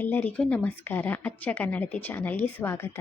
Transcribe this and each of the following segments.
ಎಲ್ಲರಿಗೂ ನಮಸ್ಕಾರ. ಅಚ್ಚ ಕನ್ನಡತಿ ಚಾನಲ್ಗೆ ಸ್ವಾಗತ.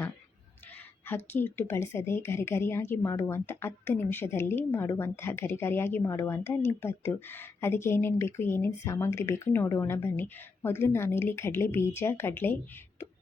ಅಕ್ಕಿ ಹಿಟ್ಟು ಬಳಸದೆ ಗರಿಗರಿಯಾಗಿ ಮಾಡುವಂಥ ಹತ್ತು ನಿಮಿಷದಲ್ಲಿ ಮಾಡುವಂತಹ ಗರಿಗರಿಯಾಗಿ ಮಾಡುವಂಥ ನಿಪ್ಪತ್ತು ಅದಕ್ಕೆ ಏನೇನು ಬೇಕು, ಏನೇನು ಸಾಮಗ್ರಿ ಬೇಕು ನೋಡೋಣ ಬನ್ನಿ. ಮೊದಲು ನಾನು ಇಲ್ಲಿ ಕಡಲೆ ಬೀಜ, ಕಡಲೆ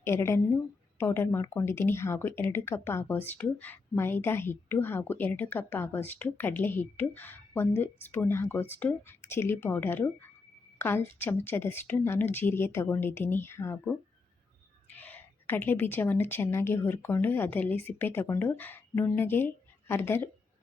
ಎರಡನ್ನೂ ಪೌಡರ್ ಮಾಡ್ಕೊಂಡಿದ್ದೀನಿ. ಹಾಗೂ ಎರಡು ಕಪ್ ಆಗೋಷ್ಟು ಮೈದಾ ಹಿಟ್ಟು ಹಾಗೂ ಎರಡು ಕಪ್ ಆಗೋಷ್ಟು ಕಡಲೆ ಹಿಟ್ಟು, ಒಂದು ಸ್ಪೂನ್ ಆಗೋಷ್ಟು ಚಿಲ್ಲಿ ಪೌಡರು ಕಾಲು ಚಮಚದಷ್ಟು ನಾನು ಜೀರಿಗೆ ತಗೊಂಡಿದ್ದೀನಿ ಹಾಗೂ ಕಡಲೆ ಬೀಜವನ್ನು ಚೆನ್ನಾಗಿ ಹುರ್ಕೊಂಡು ಅದರಲ್ಲಿ ಸಿಪ್ಪೆ ತಗೊಂಡು ನುಣ್ಣಗೆ ಅರ್ಧ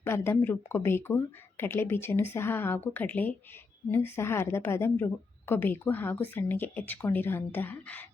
ಅರ್ಧಂ ರುಬ್ಕೋಬೇಕು. ಕಡಲೆ ಬೀಜನೂ ಸಹ ಹಾಗೂ ಕಡಲೆನೂ ಸಹ ಅರ್ಧ ಪರ್ಧಂ ರುಬ್ಕೋಬೇಕು ಹಾಗೂ ಸಣ್ಣಗೆ ಹೆಚ್ಕೊಂಡಿರೋ ಅಂತಹ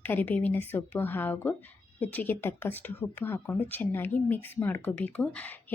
ಕರಿಬೇವಿನ ಸೊಪ್ಪು ಹಾಗೂ ರುಚಿಗೆ ತಕ್ಕಷ್ಟು ಉಪ್ಪು ಹಾಕ್ಕೊಂಡು ಚೆನ್ನಾಗಿ ಮಿಕ್ಸ್ ಮಾಡ್ಕೋಬೇಕು.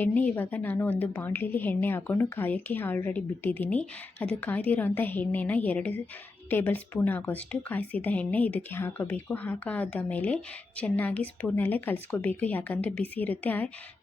ಎಣ್ಣೆ ಇವಾಗ ನಾನು ಒಂದು ಬಾಣಲಿಲಿ ಎಣ್ಣೆ ಹಾಕ್ಕೊಂಡು ಕಾಯೋಕ್ಕೆ ಆಲ್ರೆಡಿ ಬಿಟ್ಟಿದ್ದೀನಿ. ಅದು ಕಾಯ್ದಿರೋ ಅಂಥ ಎಣ್ಣೆನ ಎರಡು ಟೇಬಲ್ ಸ್ಪೂನ್ ಆಗೋಷ್ಟು ಕಾಯಿಸಿದ ಎಣ್ಣೆ ಇದಕ್ಕೆ ಹಾಕೋಬೇಕು. ಹಾಕಾದ ಮೇಲೆ ಚೆನ್ನಾಗಿ ಸ್ಪೂನಲ್ಲೇ ಕಲಿಸ್ಕೋಬೇಕು. ಯಾಕಂದರೆ ಬಿಸಿ ಇರುತ್ತೆ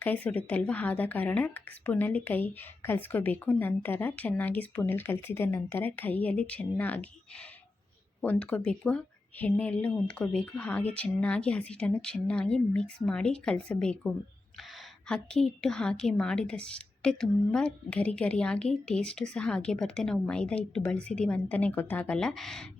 ಕೈ ಸುಡುತ್ತಲ್ವ? ಆದ ಕಾರಣ ಸ್ಪೂನಲ್ಲಿ ಕೈ ಕಲಿಸ್ಕೋಬೇಕು. ನಂತರ ಚೆನ್ನಾಗಿ ಸ್ಪೂನಲ್ಲಿ ಕಲಿಸಿದ ನಂತರ ಕೈಯಲ್ಲಿ ಚೆನ್ನಾಗಿ ಹೊಂದ್ಕೋಬೇಕು. ಎಣ್ಣೆ ಎಲ್ಲ ಹೊಂದ್ಕೋಬೇಕು ಹಾಗೆ ಚೆನ್ನಾಗಿ ಹಸಿಟ್ಟನ್ನು ಚೆನ್ನಾಗಿ ಮಿಕ್ಸ್ ಮಾಡಿ ಕಲಸಬೇಕು. ಅಕ್ಕಿ ಹಿಟ್ಟು ಹಾಕಿ ಮಾಡಿದಷ್ಟೇ ತುಂಬ ಗರಿ ಗರಿಯಾಗಿ ಟೇಸ್ಟು ಸಹ ಹಾಗೆ ಬರುತ್ತೆ. ನಾವು ಮೈದಾ ಹಿಟ್ಟು ಬಳಸಿದ್ದೀವಿ ಅಂತಲೇ ಗೊತ್ತಾಗಲ್ಲ.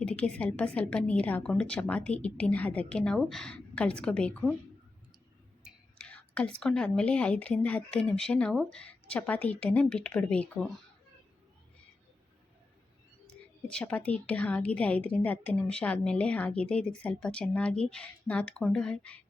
ಇದಕ್ಕೆ ಸ್ವಲ್ಪ ಸ್ವಲ್ಪ ನೀರು ಹಾಕ್ಕೊಂಡು ಚಪಾತಿ ಹಿಟ್ಟಿನ ಹದಕ್ಕೆ ನಾವು ಕಲಿಸ್ಕೋಬೇಕು. ಕಲಿಸ್ಕೊಂಡಾದ್ಮೇಲೆ ಐದರಿಂದ ಹತ್ತು ನಿಮಿಷ ನಾವು ಚಪಾತಿ ಹಿಟ್ಟನ್ನು ಬಿಟ್ಬಿಡಬೇಕು. ಚಪಾತಿ ಹಿಟ್ಟು ಆಗಿದೆ ಐದರಿಂದ ಹತ್ತು ನಿಮಿಷ ಆದಮೇಲೆ ಆಗಿದೆ ಇದಕ್ಕೆ ಸ್ವಲ್ಪ ಚೆನ್ನಾಗಿ ನಾದ್ಕೊಂಡು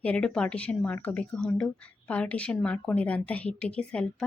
ಎರಡು ಪಾರ್ಟಿಷನ್ ಮಾಡ್ಕೋಬೇಕು. ಹೊಂಡು ಪಾರ್ಟಿಷನ್ ಮಾಡ್ಕೊಂಡಿರೋಂಥ ಹಿಟ್ಟಿಗೆ ಸ್ವಲ್ಪ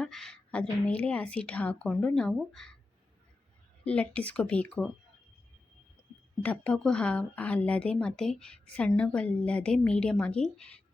ಅದರ ಮೇಲೆ ಆಸಿಡ್ ಹಾಕ್ಕೊಂಡು ನಾವು ಲಟ್ಟಿಸ್ಕೋಬೇಕು. ದಪ್ಪಗೂ ಅಲ್ಲದೆ ಮತ್ತು ಸಣ್ಣಗೂ ಅಲ್ಲದೆ ಮೀಡಿಯಮ್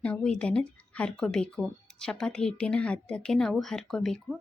ನಾವು ಇದನ್ನು ಹರ್ಕೋಬೇಕು. ಚಪಾತಿ ಹಿಟ್ಟಿನ ಹದಕ್ಕೆ ನಾವು ಹರ್ಕೋಬೇಕು.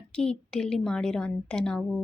ಅಕ್ಕಿ ಹಿಟ್ಟಲ್ಲಿ ಮಾಡಿರೋ ಅಂಥ ನಾವು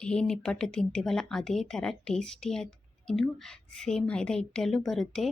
ಏನು ನಿಪ್ಪಟ್ಟು ತಿಂತೀವಲ್ಲ, ಅದೇ ಥರ ಟೇಸ್ಟಿಯಾಗಿ ಇನ್ನು ಸೇಮ್ ಮೈದಾ ಹಿಟ್ಟಲ್ಲೂ ಬರುತ್ತೆ.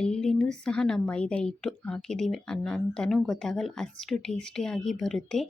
ಎಲ್ಲಿಯೂ ಸಹ ನಾವು ಮೈದಾ ಹಿಟ್ಟು ಹಾಕಿದ್ದೀವಿ ಅನ್ನೋ ಗೊತ್ತಾಗಲ್ಲ, ಅಷ್ಟು ಟೇಸ್ಟಿಯಾಗಿ ಬರುತ್ತೆ.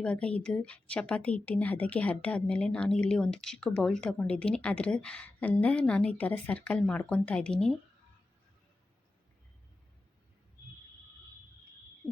ಇವಾಗ ಇದು ಚಪಾತಿ ಹಿಟ್ಟಿನ ಹದಕ್ಕೆ ಅರ್ಧ ಆದಮೇಲೆ ನಾನು ಇಲ್ಲಿ ಒಂದು ಚಿಕ್ಕ ಬೌಲ್ ತೊಗೊಂಡಿದ್ದೀನಿ. ಅದರ ನಾನು ಈ ಥರ ಸರ್ಕಲ್ ಮಾಡ್ಕೊತಾ ಇದ್ದೀನಿ.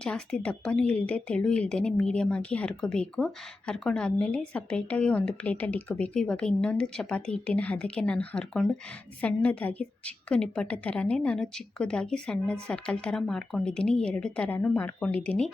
ಜಾಸ್ತಿ ದಪ್ಪನೂ ಇಲ್ಲದೆ ತೆಳು ಇಲ್ಲದೇ ಮೀಡಿಯಮ್ಮಾಗಿ ಹರ್ಕೋಬೇಕು. ಹರ್ಕೊಂಡಾದ್ಮೇಲೆ ಸಪ್ರೇಟಾಗಿ ಒಂದು ಪ್ಲೇಟಲ್ಲಿ ಇಕ್ಕೋಬೇಕು. ಇವಾಗ ಇನ್ನೊಂದು ಚಪಾತಿ ಹಿಟ್ಟಿನ ಹದಕ್ಕೆ ನಾನು ಹರ್ಕೊಂಡು ಸಣ್ಣದಾಗಿ ಚಿಕ್ಕ ನಿಪ್ಪಟ್ಟ ಥರನೇ ನಾನು ಚಿಕ್ಕದಾಗಿ ಸಣ್ಣದ ಸರ್ಕಲ್ ಥರ ಮಾಡ್ಕೊಂಡಿದ್ದೀನಿ. ಎರಡು ಥರನೂ ಮಾಡ್ಕೊಂಡಿದ್ದೀನಿ.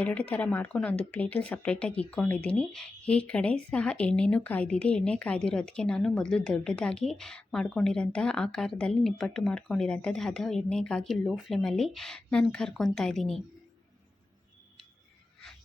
ಎರಡು ಥರ ಮಾಡ್ಕೊಂಡು ಒಂದು ಪ್ಲೇಟಲ್ಲಿ ಸಪ್ರೇಟಾಗಿ ಇಕ್ಕೊಂಡಿದ್ದೀನಿ. ಈ ಕಡೆ ಸಹ ಎಣ್ಣೆನೂ ಕಾಯ್ದಿದೆ. ಎಣ್ಣೆ ಕಾಯ್ದಿರೋದಕ್ಕೆ ನಾನು ಮೊದಲು ದೊಡ್ಡದಾಗಿ ಮಾಡ್ಕೊಂಡಿರೋಂತಹ ಆಕಾರದಲ್ಲಿ ನಿಪ್ಪಟ್ಟು ಮಾಡ್ಕೊಂಡಿರೋಂಥದ್ದು. ಅದು ಎಣ್ಣೆಗಾಗಿ ಲೋ ಫ್ಲೇಮಲ್ಲಿ ನಾನು ಕರ್ಕೊತಾ ಇದ್ದೀನಿ.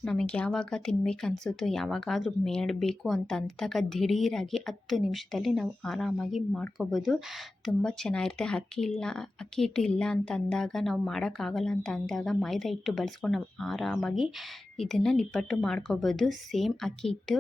ನಮಗೆ ಯಾವಾಗ ತಿನ್ಬೇಕು ಅನಿಸುತ್ತೋ, ಯಾವಾಗಾದರೂ ಮಾಡಬೇಕು ಅಂತ ಅಂದಾಗ ದಿಢೀರಾಗಿ ಹತ್ತು ನಿಮಿಷದಲ್ಲಿ ನಾವು ಆರಾಮಾಗಿ ಮಾಡ್ಕೋಬೋದು. ತುಂಬ ಚೆನ್ನಾಗಿರುತ್ತೆ. ಅಕ್ಕಿ ಇಲ್ಲ, ಅಕ್ಕಿ ಹಿಟ್ಟು ಇಲ್ಲ ಅಂತ ಅಂದಾಗ, ನಾವು ಮಾಡೋಕ್ಕಾಗಲ್ಲ ಅಂತ ಅಂದಾಗ ಮೈದಾ ಹಿಟ್ಟು ಬಳಸ್ಕೊಂಡು ನಾವು ಆರಾಮಾಗಿ ಇದನ್ನು ನಿಪ್ಪಟ್ಟು ಮಾಡ್ಕೋಬೋದು. ಸೇಮ್ ಅಕ್ಕಿ ಹಿಟ್ಟು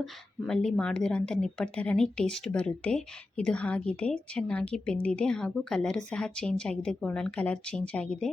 ಅಲ್ಲಿ ಮಾಡಿದಿರೋಂಥ ನಿಪ್ಪಟ್ಟು ಥರನೇ ಟೇಸ್ಟ್ ಬರುತ್ತೆ. ಇದು ಆಗಿದೆ, ಚೆನ್ನಾಗಿ ಬೆಂದಿದೆ ಹಾಗೂ ಕಲರು ಸಹ ಚೇಂಜ್ ಆಗಿದೆ ಗೋಲ್ಡನ್ ಕಲರ್ ಚೇಂಜ್ ಆಗಿದೆ.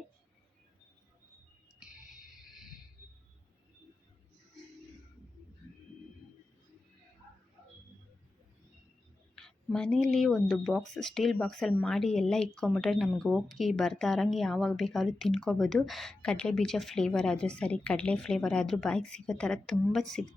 ಮನೇಲಿ ಒಂದು ಬಾಕ್ಸ್, ಸ್ಟೀಲ್ ಬಾಕ್ಸಲ್ಲಿ ಮಾಡಿ ಎಲ್ಲ ಇಕ್ಕೊಂಬಿಟ್ರೆ ನಮ್ಗೆ ಹೋಗಿ ಬರ್ತಾ ಇರೋಂಗೆ ಯಾವಾಗ ಬೇಕಾದ್ರೂ ತಿನ್ಕೋಬೋದು. ಕಡಲೆ ಬೀಜ ಫ್ಲೇವರ್ ಆದರೂ ಸರಿ, ಕಡಲೆ ಫ್ಲೇವರ್ ಆದರೂ ಬಾಯಿಗೆ ಸಿಗೋ ಥರ ತುಂಬ ಸಿಗ್,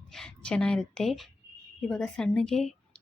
ಚೆನ್ನಾಗಿರುತ್ತೆ. ಇವಾಗ ಸಣ್ಣಗೆ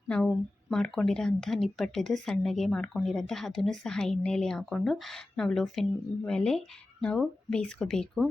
ನಾವು ಮಾಡ್ಕೊಂಡಿರೋ ಅಂಥ ನಿಪ್ಪಟ್ಟಿದ್ದು ಸಣ್ಣಗೆ ಮಾಡ್ಕೊಂಡಿರೋಂಥ ಅದನ್ನು ಸಹ ಎಣ್ಣೆಯಲ್ಲಿ ಹಾಕ್ಕೊಂಡು ನಾವು ಲೋಫಿನ ಮೇಲೆ ನಾವು ಬೇಯಿಸ್ಕೋಬೇಕು.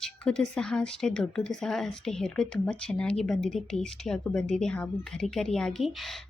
ಚಿಕ್ಕದು ಸಹ ಅಷ್ಟೇ, ದೊಡ್ಡದು ಸಹ ಅಷ್ಟೇ ಎರಡು ತುಂಬ ಚೆನ್ನಾಗಿ ಬಂದಿದೆ, ಟೇಸ್ಟಿಯಾಗೂ ಬಂದಿದೆ ಹಾಗೂ ಗರಿ ಗರಿಯಾಗಿ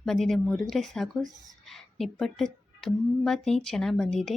ಬಂದಿದೆ. ಮುರಿದ್ರೆ ಸಾಕು ನಿಪ್ಪಟ್ಟು ತುಂಬಾ ಚೆನ್ನಾಗಿ ಬಂದಿದೆ.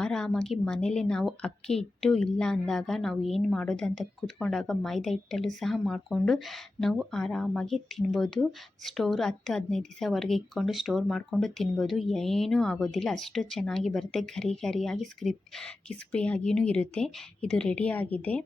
ಆರಾಮಾಗಿ ಮನೇಲಿ ನಾವು ಅಕ್ಕಿ ಹಿಟ್ಟು ಇಲ್ಲ ಅಂದಾಗ ನಾವು ಏನು ಮಾಡೋದು ಅಂತ ಕೂತ್ಕೊಂಡಾಗ ಮೈದಾ ಹಿಟ್ಟಲ್ಲೂ ಸಹ ಮಾಡಿಕೊಂಡು ನಾವು ಆರಾಮಾಗಿ ತಿನ್ಬೋದು. ಸ್ಟೋರ್ ಹತ್ತು, ಹದಿನೈದು ದಿವಸವರೆಗೆ ಇಟ್ಕೊಂಡು ಸ್ಟೋರ್ ಮಾಡಿಕೊಂಡು ತಿನ್ಬೋದು. ಏನೂ ಆಗೋದಿಲ್ಲ, ಅಷ್ಟು ಚೆನ್ನಾಗಿ ಬರುತ್ತೆ. ಗರಿ ಗರಿಯಾಗಿ ಸ್ಕ್ರಿಪ್ ಕ್ರಿಸ್ಪಿಯಾಗಿಯೂ ಇರುತ್ತೆ. ಇದು ರೆಡಿಯಾಗಿದೆ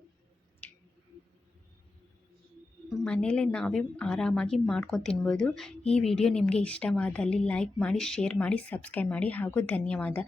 ಮನೇಲೇ ನಾವೇ ಆರಾಮಾಗಿ ಮಾಡ್ಕೊಂಡು ತಿನ್ಬೋದು. ಈ ವಿಡಿಯೋ ನಿಮಗೆ ಇಷ್ಟವಾದಲ್ಲಿ ಲೈಕ್ ಮಾಡಿ, ಶೇರ್ ಮಾಡಿ, ಸಬ್ಸ್ಕ್ರೈಬ್ ಮಾಡಿ ಹಾಗೂ ಧನ್ಯವಾದ.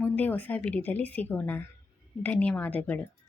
ಮುಂದೆ ಹೊಸ ವಿಡಿಯೋದಲ್ಲಿ ಸಿಗೋಣ. ಧನ್ಯವಾದಗಳು.